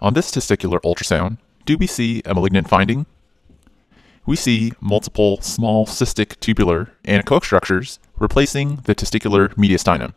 On this testicular ultrasound, do we see a malignant finding? We see multiple small cystic tubular and anechoic structures replacing the testicular mediastinum.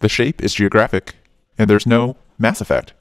The shape is geographic, and there's no mass effect.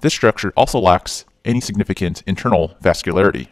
This structure also lacks any significant internal vascularity.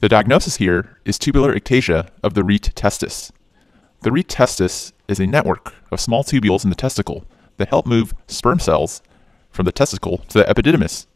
The diagnosis here is tubular ectasia of the rete testis. The rete testis is a network of small tubules in the testicle that help move sperm cells from the testicle to the epididymis.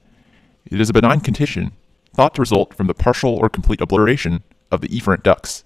It is a benign condition thought to result from the partial or complete obliteration of the efferent ducts.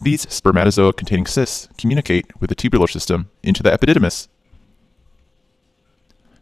These spermatozoa containing cysts communicate with the tubular system into the epididymis.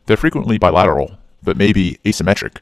They're frequently bilateral, but may be asymmetric.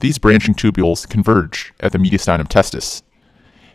These branching tubules converge at the mediastinum testis,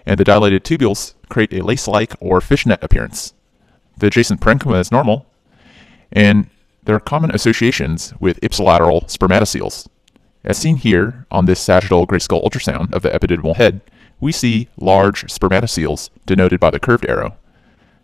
and the dilated tubules create a lace like or fishnet appearance. The adjacent parenchyma is normal, and there are common associations with ipsilateral spermatoceles. As seen here on this sagittal grayscale ultrasound of the epididymal head, we see large spermatoceles denoted by the curved arrow.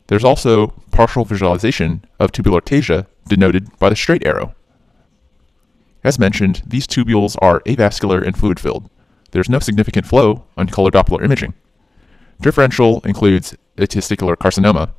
There's also partial visualization of tubular ectasia denoted by the straight arrow. As mentioned, these tubules are avascular and fluid filled. There's no significant flow on color Doppler imaging. Differential includes a testicular carcinoma,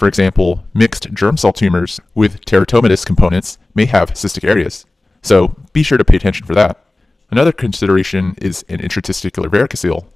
for example, mixed germ cell tumors with teratomatous components may have cystic areas, so be sure to pay attention for that. Another consideration is an intratesticular varicocele.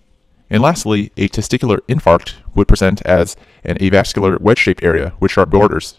And lastly, a testicular infarct would present as an avascular wedge-shaped area with sharp borders.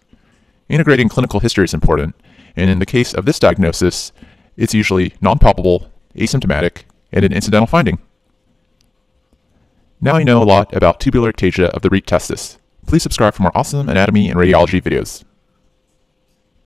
Integrating clinical history is important, and in the case of this diagnosis, it's usually non-palpable, asymptomatic, and an incidental finding. Now you know a lot about tubular ectasia of the rete testis. Please subscribe for more awesome anatomy and radiology videos.